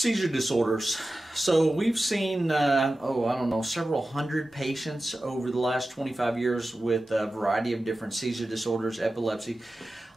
Seizure disorders. So we've seen, uh, oh, I don't know, several hundred patients over the last 25 years with a variety of different seizure disorders, epilepsy.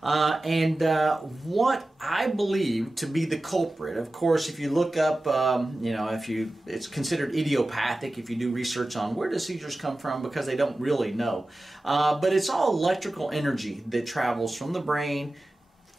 Uh, and uh, what I believe to be the culprit, of course, if you look up, um, you know, if you, it's considered idiopathic if you do research on where do seizures come from because they don't really know. Uh, but it's all electrical energy that travels from the brain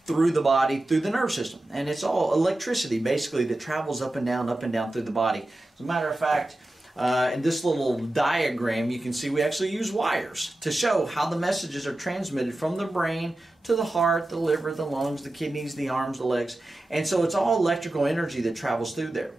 through the body, through the nerve system. And it's all electricity, basically, that travels up and down, up and down through the body. As a matter of fact, uh, in this little diagram, you can see we actually use wires to show how the messages are transmitted from the brain to the heart, the liver, the lungs, the kidneys, the arms, the legs. And so it's all electrical energy that travels through there.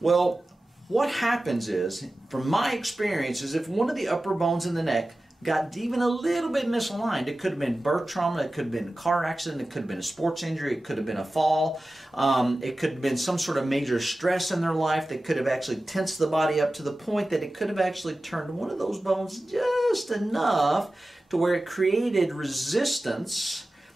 Well, what happens is, from my experience, is if one of the upper bones in the neck got even a little bit misaligned. It could have been birth trauma, it could have been a car accident, it could have been a sports injury, it could have been a fall, um, it could have been some sort of major stress in their life that could have actually tensed the body up to the point that it could have actually turned one of those bones just enough to where it created resistance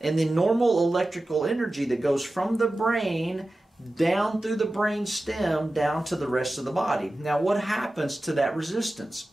and the normal electrical energy that goes from the brain down through the brain stem down to the rest of the body. Now what happens to that resistance?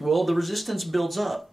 Well, the resistance builds up.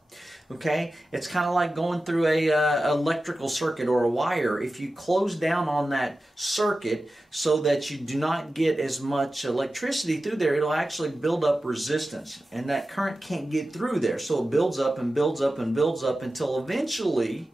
Okay, it's kind of like going through a uh, electrical circuit or a wire. If you close down on that circuit so that you do not get as much electricity through there, it'll actually build up resistance, and that current can't get through there. So it builds up and builds up and builds up until eventually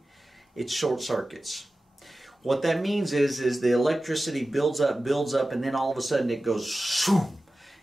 it short circuits. What that means is, is the electricity builds up, builds up, and then all of a sudden it goes, shoo,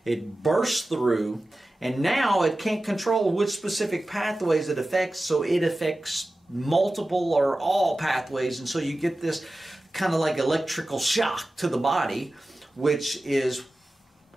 it bursts through and now it can't control which specific pathways it affects, so it affects multiple or all pathways. And so you get this kind of like electrical shock to the body, which is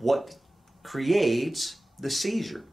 what creates the seizure.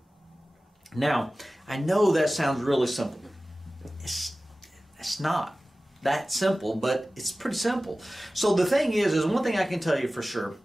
Now, I know that sounds really simple. It's, it's not that simple, but it's pretty simple. So the thing is, is one thing I can tell you for sure,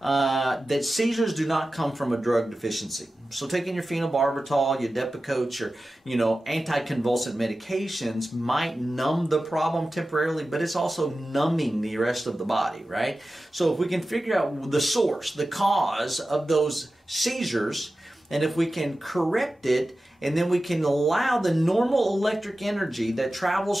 uh, that seizures do not come from a drug deficiency. So taking your phenobarbital, your Depakote, your you know anticonvulsant medications might numb the problem temporarily, but it's also numbing the rest of the body, right? So if we can figure out the source, the cause of those seizures, and if we can correct it, and then we can allow the normal electric energy that travels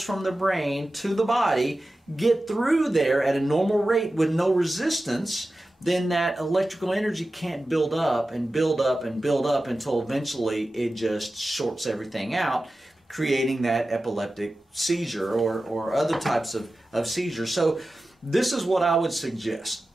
from the brain to the body get through there at a normal rate with no resistance, then that electrical energy can't build up and build up and build up until eventually it just shorts everything out, creating that epileptic seizure or, or other types of, of seizures. So this is what I would suggest.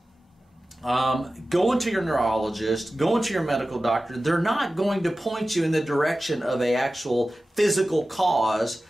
Um, going to your neurologist, going to your medical doctor, they're not going to point you in the direction of a actual physical cause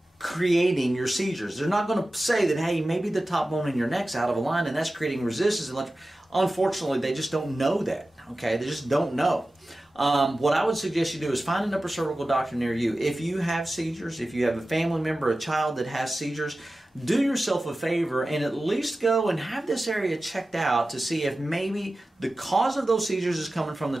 creating your seizures. They're not going to say that, hey, maybe the top bone in your neck's out of line and that's creating resistance. Unfortunately, they just don't know that. Okay, they just don't know. Um, what I would suggest you do is find an upper cervical doctor near you. If you have seizures, if you have a family member, a child that has seizures, do yourself a favor and at least go and have this area checked out to see if maybe the cause of those seizures is coming from the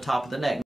top of the neck.